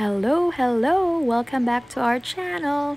Hello, hello! Welcome back to our channel!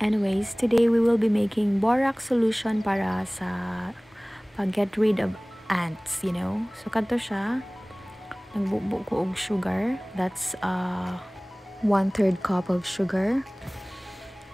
Anyways, today we will be making borax solution para sa pag-get rid of ants, you know? So, kanto siya. Nagbubo og sugar. That's uh, one-third cup of sugar.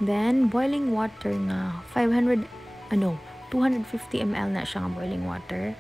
Then, boiling water nga 500, ano, 250 ml na siya nga boiling water.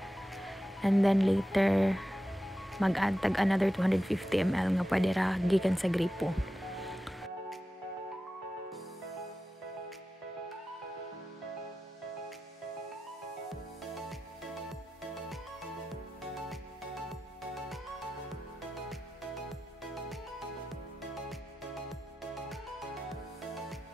And then later, mag-add tag another 250 ml nga pwede ra gikan sa gripo.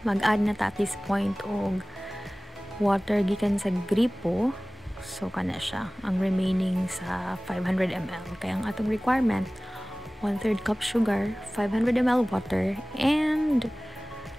Mag-add na ta at this point og water gikan sa gripo So, kana siya. Ang remaining sa 500 ml. Kaya ang atong requirement, 1 3 cup sugar, 500 ml water, and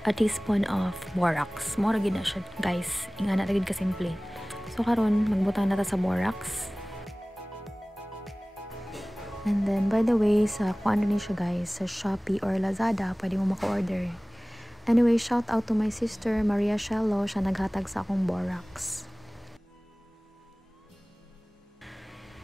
a teaspoon of borax. Mora na siya, guys. Inga na ka simple. So, karon magbutang na ta sa borax. And then, by the way, sa kung ano ni siya guys, sa Shopee or Lazada, pwede mo maka-order. Anyway, shout out to my sister, Maria Shello. Siya naghatag sa akong borax.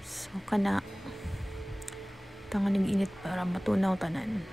So, kana tangan ng init para matunaw tanan.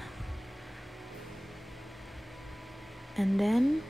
And then,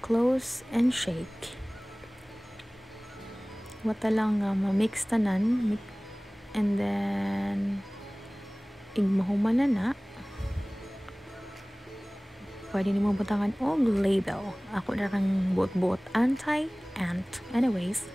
close and shake. Wata lang uh, ma-mix tanan. And then, igmahuman na na. Pwede ni mo butangan og label. Ako na kang buot-buot anti-ant. Anyways,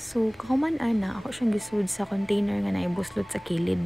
So, kahuman ana, ako siyang gisud sa container nga naibuslot sa kilid.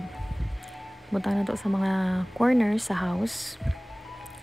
Butang na to sa mga corner sa house.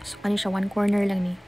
So, kani siya, one corner lang ni.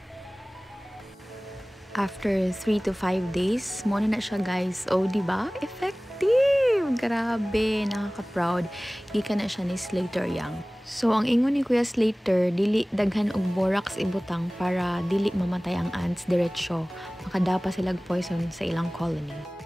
After 3 to 5 days, mo na siya guys. Oh, di ba? Effective! Grabe, nakaka-proud. Ika na siya ni Slater Young. So, ang ingon ni Kuya Slater, dili daghan og borax ibutang para dili mamatay ang ants diretsyo. Makadapa silag poison sa ilang colony.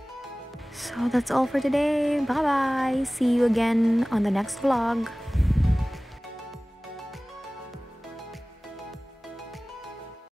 So that's all for today. Bye bye. See you again on the next vlog.